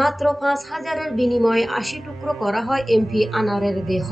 মাত্র পাঁচ হাজারের বিনিময়ে আশি টুকরো করা হয় এমপি আনারের দেহ।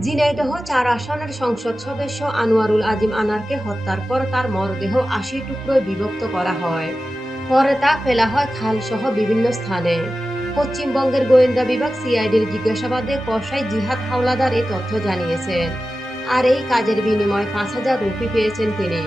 ঝিনাইদহ চার আসনের সংসদ সদস্য আনোয়ারুল আজিম আনারকে হত্যার পর তার মরদেহ আশি টুকরোয় বিভক্ত করা হয়। পরে তা ফেলা হয় খালসহ বিভিন্ন স্থানে। পশ্চিমবঙ্গের গোয়েন্দা বিভাগ সিআইডির জিজ্ঞাসাবাদে কসাই জিহাদ হাওলাদার এই তথ্য জানিয়েছেন। আর এই কাজের বিনিময়ে পাঁচ হাজার রুপি পেয়েছেন তিনি।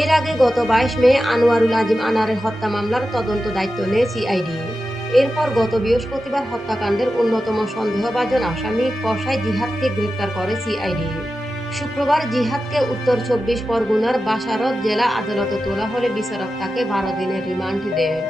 এর আগে গত বাইশ মে আনোয়ারুল আজিম আনারের হত্যা মামলার তদন্ত দায়িত্ব নেয় সিআইডি। এরপর গত বৃহস্পতিবার হত্যাকাণ্ডের অন্যতম সন্দেহভাজন আসামি কসাই জিহাদকে গ্রেপ্তার করে সিআইডি। শুক্রবার জিহাদকে উত্তর চব্বিশ পরগনার বাসারত জেলা আদালতে তোলা হলে বিচারক তাকে বারো দিনের রিমান্ড দেন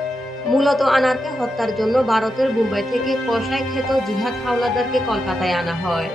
মূলত আনারকে হত্যার জন্য ভারতের মুম্বাই থেকে কসাই খ্যাত জিহাদ হাওলাদারকে কলকাতায় আনা হয়।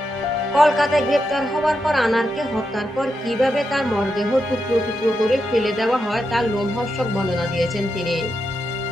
কলকাতায় গ্রেপ্তার হওয়ার পর আনারকে হত্যার পর কীভাবে তার মরদেহ টুকরো টুকরো করে ফেলে দেওয়া হয় তার লোমহর্ষক বর্ণনা দিয়েছেন তিনি।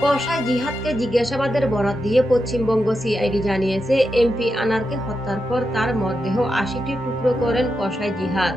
কসাই জিহাদকে জিজ্ঞাসাবাদের বরাত দিয়ে পশ্চিমবঙ্গ সিআইডি জানিয়েছে, এমপি আনারকে হত্যার পর তার মরদেহ আশিটি টুকরো করেন কসাই জিহাদ।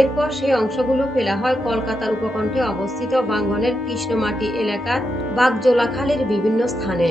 এরপর সেই অংশগুলো ফেলা হয় কলকাতার উপকণ্ঠে অবস্থিত বাঙ্গনের কৃষ্ণমাটি এলাকার বাগজোলাখালের বিভিন্ন স্থানে।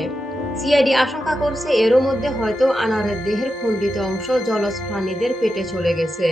সিআইডি আশঙ্কা করছে, এরও মধ্যে হয়তো আনারের দেহের খণ্ডিত অংশ জলজ প্রাণীদের পেটে চলে গেছে।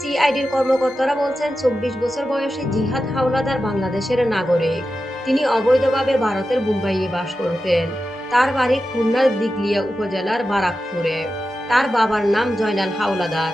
সিআইডির কর্মকর্তারা বলছেন, চব্বিশ বছর বয়সে জিহাদ হাওলাদার বাংলাদেশের নাগরিক। তিনি অবৈধভাবে ভারতের মুম্বাইয়ে বাস করতেন। তার বাড়ি খুলনার দিগলিয়া উপজেলার বারাকপুরে। তার বাবার নাম জয়নাল হাওলাদার।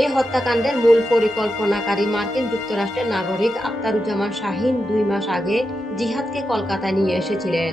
এই হত্যাকাণ্ডের মূল পরিকল্পনাকারী মার্কিন যুক্তরাষ্ট্রের নাগরিক আক্তারুজ্জামান শাহিন দুই মাস আগে জিহাদকে কলকাতায় নিয়ে এসেছিলেন।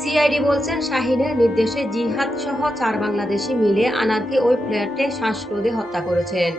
সিআইডি বলছেন, শাহিনের নির্দেশে জিহাদ সহ চার বাংলাদেশি মিলে আনারকে ওই ফ্ল্যাটে শ্বাসরোধে হত্যা করেছেন।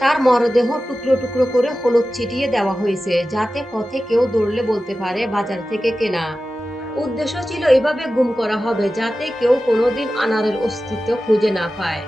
তার মরদেহ টুকরো টুকরো করে হলুদ ছিটিয়ে দেওয়া হয়েছে, যাতে পথে কেউ দৌড়লে বলতে পারে বাজার থেকে কেনা। উদ্দেশ্য ছিল এভাবে গুম করা হবে, যাতে কেউ কোনোদিন আনারের অস্তিত্ব খুঁজে না পায়।